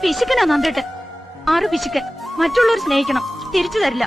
പിശുക്കനാ നന്ദിട്ട് ആറ് പിശുക്കൻ മറ്റുള്ളവർ സ്നേഹിക്കണം. തിരിച്ചു തരില്ല.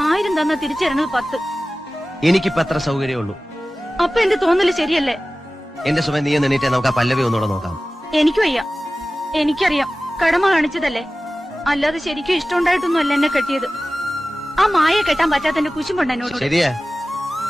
ആയിരം തന്ന തിരിച്ചു തരണത് പത്ത്. എനിക്കിപ്പോ അത്ര സൗകര്യമുള്ളൂ അപ്പൊ എന്റെ തോന്നൽ ശരിയല്ലേ? എന്റെ സുമ നീ നിന്നിട്ടേ നമുക്ക് ആ പല്ലവി ഒന്നുകൂടെ നോക്കാം. എനിക്കും വയ്യ എനിക്കറിയാം. കടമ കാണിച്ചതല്ലേ? അല്ലാതെ ശരിക്കും ഇഷ്ടമുണ്ടായിട്ടൊന്നും അല്ല എന്നെ കെട്ടിയത്. ആ മായ കെട്ടാൻ പറ്റാത്ത എന്റെ കുശുമ്പുണ്ട് എന്നോട്. ശരിയാ.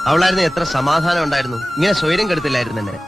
അവളായിരുന്നു എത്ര സമാധാനം ഉണ്ടായിരുന്നു. ഇങ്ങനെ സ്വൈരം കെടുത്തില്ലായിരുന്നു എന്നെ.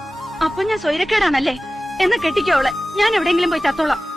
അപ്പൊ ഞാൻ സ്വൈരക്കേടാണല്ലേ? എന്ന് കെട്ടിക്കോളെ ഞാൻ എവിടെയെങ്കിലും പോയി ചത്തോളാം.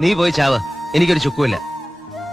നീ പോയി ചാവ്. എനിക്കൊരു ചുക്കുമില്ല.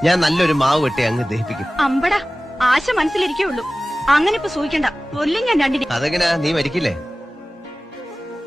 ഞാൻ നല്ലൊരു മാവ് വെട്ടി അങ്ങ് ദഹിപ്പിക്കും. അമ്പടാ ആശ മനസ്സിലിരിക്കേ ഉള്ളൂ. അങ്ങനെ ഇപ്പൊ സൂഹിക്കണ്ട കൊല്ലും ഞാൻ രണ്ടിനെ. അതെങ്ങനാ? നീ മരിക്കില്ലേ?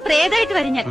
പ്രേതായിട്ട് വരും ഞാൻ.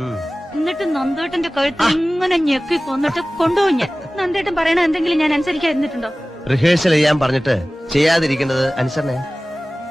എന്നിട്ട് നന്ദേട്ടന്റെ കഴുത്ത് ഇങ്ങനെ ഞെക്കി കൊന്നിട്ട് കൊണ്ടുപോകും ഞാൻ. നന്ദേട്ടൻ പറയണ എന്തെങ്കിലും ഞാൻ അനുസരിക്കാതിരുന്നിട്ടുണ്ടോ റിഹേഴ്സൽ ചെയ്യാൻ പറഞ്ഞിട്ട് ചെയ്യാതിരിക്കുന്നത് അനുസരണേ.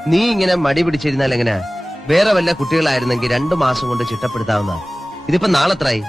നീ ഇങ്ങനെ മടി പിടിച്ചിരുന്നാൽ എങ്ങനെ? വേറെ വല്ല കുട്ടികളായിരുന്നെങ്കിൽ രണ്ടു മാസം കൊണ്ട് ചിട്ടപ്പെടുത്താവുന്ന ഇതിപ്പോ നാളെത്രായി?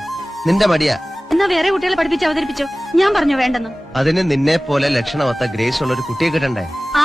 നിന്റെ മടിയാ. എന്നാ വേറെ കുട്ടികളെ പഠിപ്പിച്ച് അവതരിപ്പിച്ചോ? ഞാൻ പറഞ്ഞു വേണ്ടെന്ന്. അതിന് നിന്നെ പോലെ ലക്ഷണമത്ത ഗ്രേസ് ഉള്ള ഒരു കുട്ടിയെ കിട്ടണ്ടേ? ആ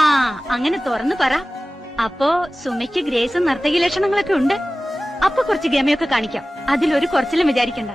അങ്ങനെ തുറന്നു പറ. അപ്പോ സുമയ്ക്ക് ഗ്രേസും നർത്തകി ലക്ഷണങ്ങളൊക്കെ ഉണ്ട്. അപ്പൊ കുറച്ച് ഗമയൊക്കെ കാണിക്കാം. അതിലൊരു കുറച്ചിലും വിചാരിക്കണ്ട.